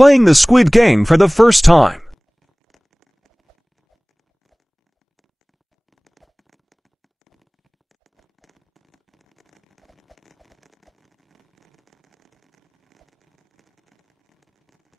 playing the Squid Game for the first time.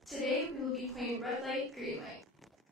Today we will be playing red light, green light.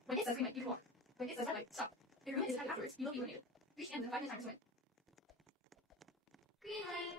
When it says green light, you walk. When it says red light, stop. If your limit is added afterwards, you will be eliminated. Reach the end in five minute time to win. Green light.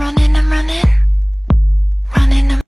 running, I'm running. Running, I'm.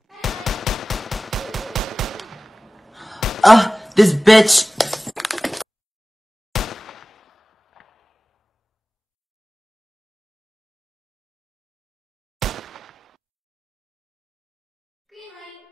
Ugh, this bitch. Green light.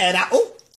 And I,